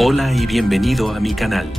Hola y bienvenido a mi canal.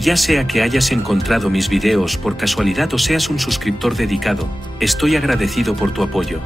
Ya sea que hayas encontrado mis videos por casualidad o seas un suscriptor dedicado, estoy agradecido por tu apoyo.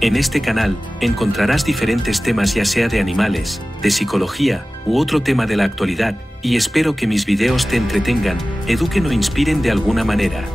En este canal, encontrarás diferentes temas ya sea de animales, de psicología, u otro tema de la actualidad, y espero que mis videos te entretengan, eduquen o inspiren de alguna manera.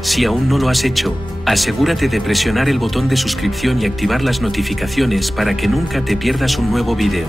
Si aún no lo has hecho, asegúrate de presionar el botón de suscripción y activar las notificaciones para que nunca te pierdas un nuevo video.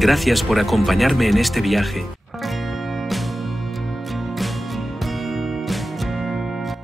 Gracias por acompañarme en este viaje.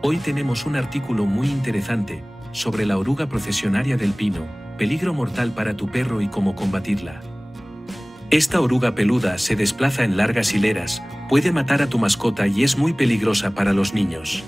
Hoy tenemos un artículo muy interesante sobre la oruga procesionaria del pino, peligro mortal para tu perro y cómo combatirla. Esta oruga peluda se desplaza en largas hileras, puede matar a tu mascota y es muy peligrosa para los niños.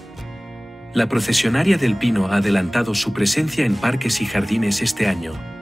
La procesionaria del pino ha adelantado su presencia en parques y jardines este año.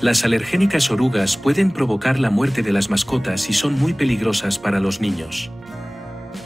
Las alergénicas orugas pueden provocar la muerte de las mascotas y son muy peligrosas para los niños.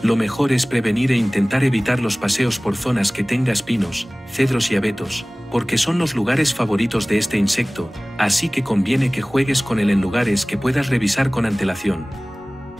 Lo mejor es prevenir e intentar evitar los paseos por zonas que tengas pinos, cedros y abetos, porque son los lugares favoritos de este insecto, así que conviene que juegues con él en lugares que puedas revisar con antelación.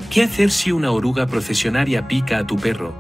¿Qué hacer si una oruga procesionaria pica a tu perro?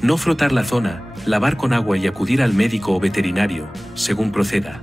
No frotar la zona, lavar con agua y acudir al médico o veterinario, según proceda.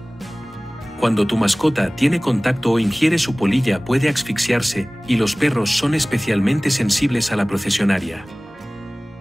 Cuando tu mascota tiene contacto o ingiere su polilla puede asfixiarse, y los perros son especialmente sensibles a la procesionaria.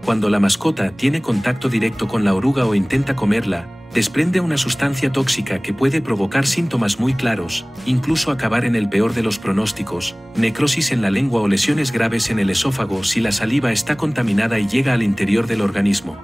Cuando la mascota tiene contacto directo con la oruga o intenta comerla, desprende una sustancia tóxica que puede provocar síntomas muy claros, incluso acabar en el peor de los pronósticos, necrosis en la lengua o lesiones graves en el esófago si la saliva está contaminada y llega al interior del organismo.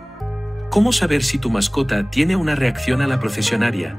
¿Cómo saber si tu mascota tiene una reacción a la procesionaria?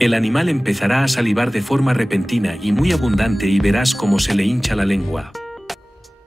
El animal empezará a salivar de forma repentina y muy abundante y verás cómo se le hincha la lengua.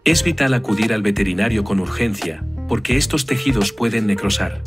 Es vital acudir al veterinario con urgencia, porque estos tejidos pueden necrosar.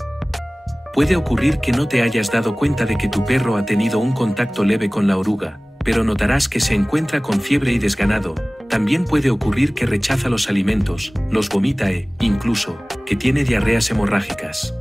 Puede ocurrir que no te hayas dado cuenta de que tu perro ha tenido un contacto leve con la oruga, pero notarás que se encuentra con fiebre y desganado. También puede ocurrir que rechaza los alimentos, los vomita e, incluso, que tiene diarreas hemorrágicas.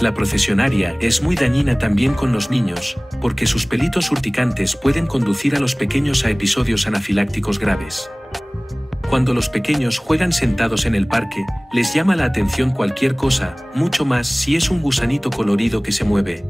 La procesionaria es muy dañina también con los niños, porque sus pelitos urticantes pueden conducir a los pequeños a episodios anafilácticos graves. Cuando los pequeños juegan sentados en el parque, les llama la atención cualquier cosa, mucho más si es un gusanito colorido que se mueve.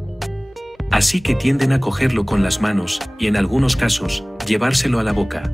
Así que tienden a cogerlo con las manos, y en algunos casos, llevárselo a la boca.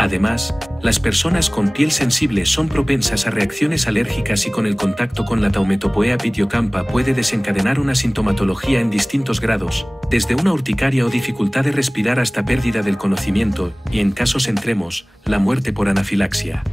Además, las personas con piel sensible son propensas a reacciones alérgicas y con el contacto con la Taumetopoea pitiocampa puede desencadenar una sintomatología en distintos grados, desde una urticaria o dificultad de respirar hasta pérdida del conocimiento, y en casos extremos, la muerte por anafilaxia.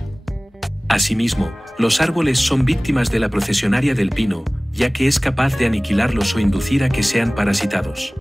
Asimismo, los árboles son víctimas de la procesionaria del pino, ya que es capaz de aniquilarlos o inducir a que sean parasitados.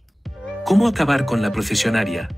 ¿Cómo acabar con la procesionaria?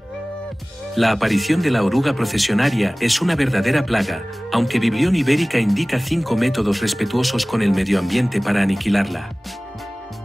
La aparición de la oruga procesionaria es una verdadera plaga, aunque Biblión Ibérica indica cinco métodos respetuosos con el medio ambiente para aniquilarla.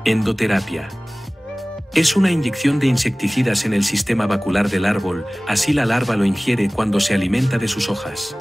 Endoterapia. Es una inyección de insecticidas en el sistema vacular del árbol, así la larva lo ingiere cuando se alimenta de sus hojas.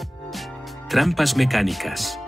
Trampas mecánicas.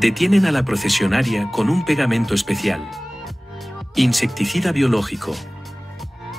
Detienen a la procesionaria con un pegamento especial. Insecticida biológico.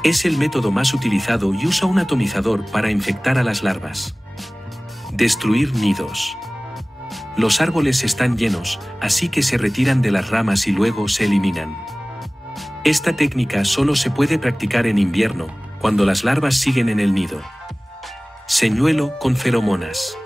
Es el método más utilizado y usa un atomizador para infectar a las larvas. Destruir nidos. Los árboles están llenos, así que se retiran de las ramas y luego se eliminan. Esta técnica solo se puede practicar en invierno, cuando las larvas siguen en el nido. Señuelo con feromonas.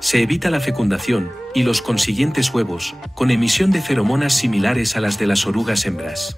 Se evita la fecundación y los consiguientes huevos, con emisión de feromonas similares a las de las orugas hembras.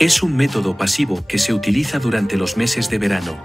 Es un método pasivo que se utiliza durante los meses de verano.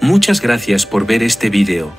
Muchas gracias por ver este vídeo.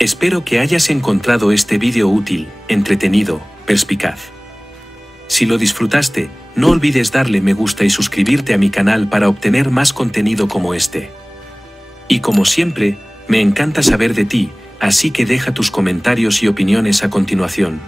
Espero que hayas encontrado este vídeo útil, entretenido, perspicaz. Si lo disfrutaste, no olvides darle me gusta y suscribirte a mi canal para obtener más contenido como este. Y como siempre, me encanta saber de ti, así que deja tus comentarios y opiniones a continuación.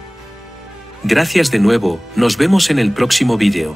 Gracias de nuevo, nos vemos en el próximo vídeo.